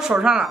手上了，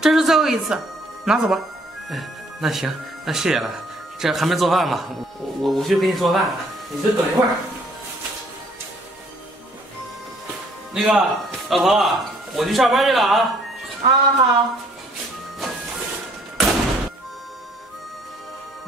这是最后一次，拿走吧。哎，那行，那谢谢了。这还没做饭吧？我我我去给你做饭，你就等一会儿。那个老婆，我去上班去了啊。啊好。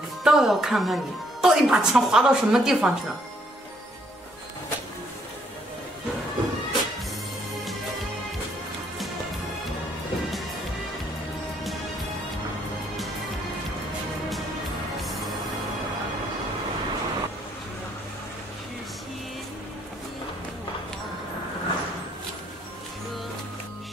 我倒要看看你到底把钱花到什么地方去了。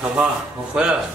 老婆，我回来了。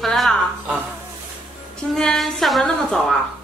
回来了啊？啊今天下班那么早啊？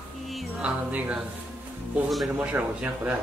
啊，那个公司没什么事儿，我先回来了。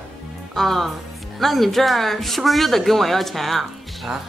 啊，那你这儿是不是又得跟我要钱啊？啊？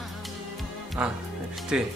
啊，对，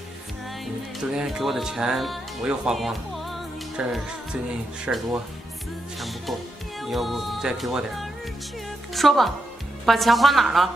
你昨天给我的钱我又花光了，这最近事儿多，钱不够，你要不你再给我点儿？说吧，把钱花哪儿了？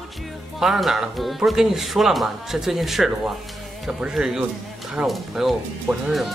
花到哪儿了？我不是跟你说了吗？这最近事儿多，这不是又他让我朋友过生日吗？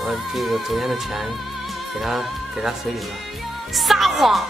我这个昨天的钱给他给他随礼了。撒谎！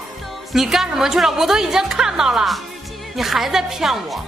你干什么去了？我都已经看到了，你还在骗我。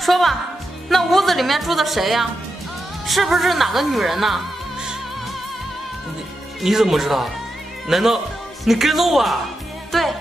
说吧，那屋子里面住的谁呀？是不是哪个女人呢？你你怎么知道？难道你跟踪我啊？对，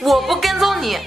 我不跟踪你，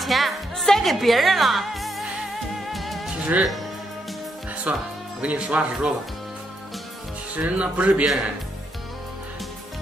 钱塞给别人了？其实，算了，我跟你实话实说吧。其实那不是别人，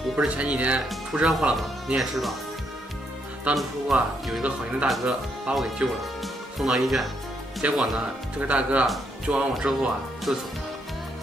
我不是前几天出车祸了吗？你也知道，当初啊有一个好心的大哥把我给救了，送到医院，结果呢这个大哥救完我之后啊就走了，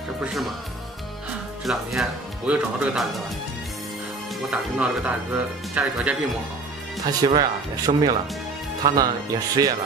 这不是吗？这两天我又找到这个大哥了，我打听到这个大哥家里条件并不好，他媳妇啊也生病了，他呢也失业了。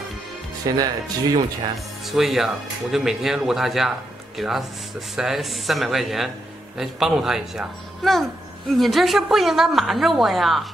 现在急需用钱，所以啊，我就每天路过他家，给他塞三百块钱，来帮助他一下。那你这是不应该瞒着我呀，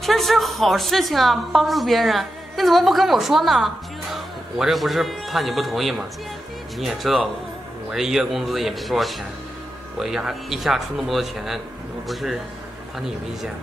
这是好事情啊，帮助别人，你怎么不跟我说呢？我这不是怕你不同意吗？你也知道，我这一月工资也没多少钱，我呀一下出那么多钱，我不是怕你有意见吗？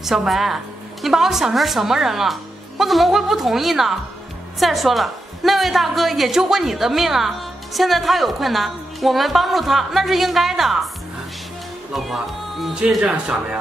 小白，你把我想成什么人了？我怎么会不同意呢？再说了，那位大哥也救过你的命啊，现在他有困难，我们帮助他那是应该的。老婆，你真是这样想的呀？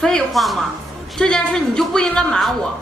废话嘛，这件事你就不应该瞒我。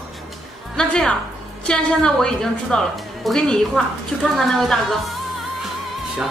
那这样，既然现在我已经知道了，我跟你一块儿去看看那位大哥。行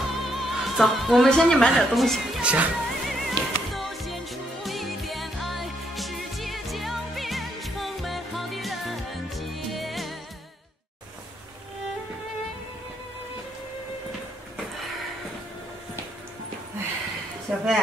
走，我们先去买点东西。行。小飞，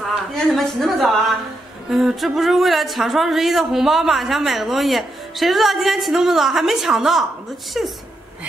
啊，今天怎么起那么早啊？哎呦，这不是为了抢双十一的红包吗？想买个东西，谁知道今天起那么早还没抢到，我都气死了。哎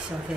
小飞，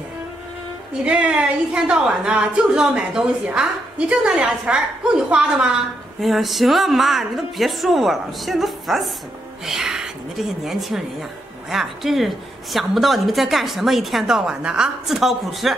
你这一天到晚的就知道买东西啊？你挣那俩钱儿够你花的吗？哎呀，行了妈，你都别说我了，现在都烦死了。哎呀，你们这些年轻人呀，我呀真是想不到你们在干什么，一天到晚的啊，自讨苦吃。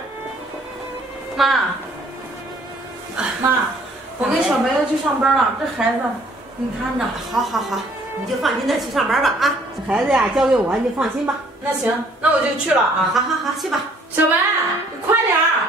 妈，小白要去上班了，这孩子你看着。好好好，你就放心的去上班吧啊！这孩子呀，交给我，你就放心吧。那行，那我就去了啊。好好好，去吧。小白，你快点儿，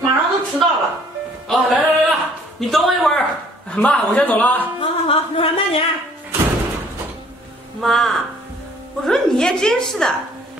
马上都迟到了。啊，来来来来，你等我一会儿。妈，我先走了啊。好好好，路上慢点。妈，我说你也真是的，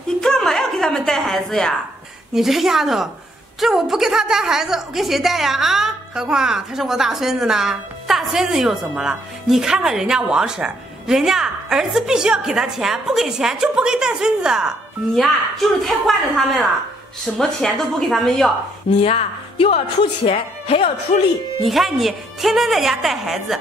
你干嘛要给他们带孩子呀？你这丫头，这我不给他带孩子，我给谁带呀？啊，何况他是我大孙子呢。大孙子又怎么了？你看看人家王婶，人家儿子必须要给他钱，不给钱就不给带孙子。你呀，就是太惯着他们了，什么钱都不给他们要。你呀，又要出钱，还要出力。你看你天天在家带孩子，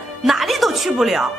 哪里都去不了。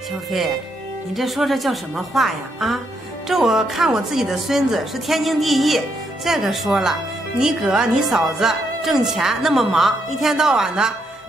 小飞，你这说这叫什么话呀？啊，这我看我自己的孙子是天经地义。再者说了，你哥你嫂子挣钱那么忙，一天到晚的，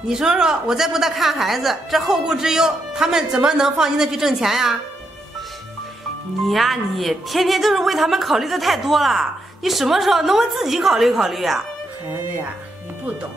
你说说我再不得看孩子，这后顾之忧，他们怎么能放心的去挣钱呀？你呀、你天天都是为他们考虑的太多了，你什么时候能为自己考虑考虑啊？孩子呀，你不懂，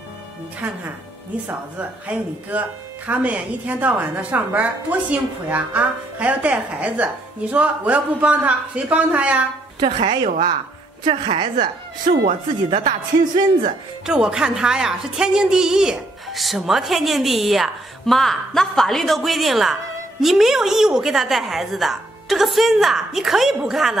你看看你嫂子还有你哥，他们呀一天到晚的上班多辛苦呀啊，还要带孩子。你说我要不帮他，谁帮他呀？这还有啊，这孩子是我自己的大亲孙子，这我看他呀是天经地义。什么天经地义啊？妈，那法律都规定了，你没有义务给他带孩子的。这个孙子啊，你可以不看的。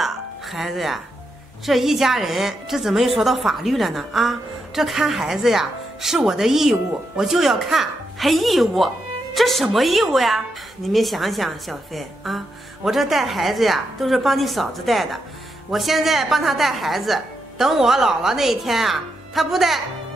孩子呀，这一家人，这怎么又说到法律了呢？啊，这看孩子呀是我的义务，我就要看。还义务？这什么义务呀？你们想想，小飞啊，我这带孩子呀，都是帮你嫂子带的。我现在帮他带孩子，等我老了那一天啊，他不得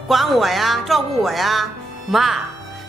管我呀，照顾我呀？妈，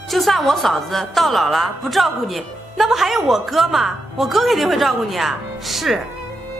就算我嫂子到老了不照顾你，那不还有我哥吗？我哥肯定会照顾你啊。是，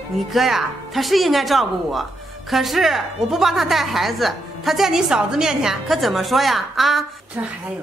你哥呀，他是应该照顾我，可是我不帮他带孩子，他在你嫂子面前可怎么说呀？啊，这还有，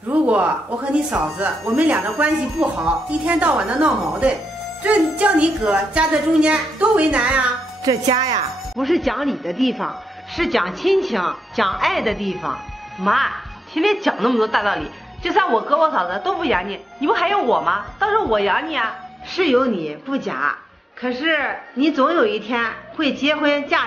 如果我和你嫂子我们俩的关系不好，一天到晚的闹矛盾，这叫你哥夹在中间多为难呀！这家呀，不是讲理的地方，是讲亲情、讲爱的地方。妈，天天讲那么多大道理，就算我哥我嫂子都不养你，你不还有我吗？到时候我养你啊。是有你不假，可是你总有一天会结婚嫁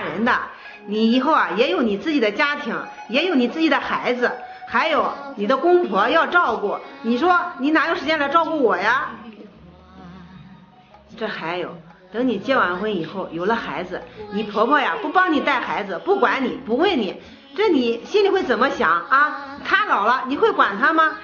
人的，你以后啊也有你自己的家庭，也有你自己的孩子，还有你的公婆要照顾。你说你哪有时间来照顾我呀？这还有，等你结完婚以后有了孩子，你婆婆呀不帮你带孩子，不管你，不问你，这你心里会怎么想啊？她老了你会管她吗？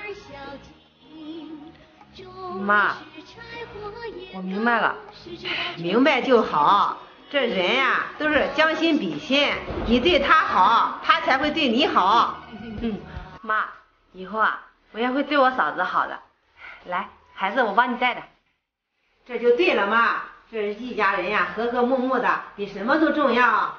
妈，我明白了。明白就好。这人呀、都是将心比心，你对他好，他才会对你好。嗯，妈，以后啊，我也会对我嫂子好的。来，孩子，我帮你带带。这就对了嘛。这一家人呀、和和睦睦的，比什么都重要。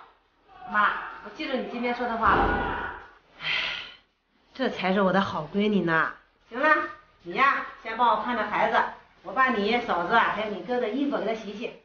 妈，我记住你今天说的话了。这才是我的好闺女呢。行了，你呀，先帮我看着孩子，我把你嫂子啊还有你哥的衣服给他洗洗。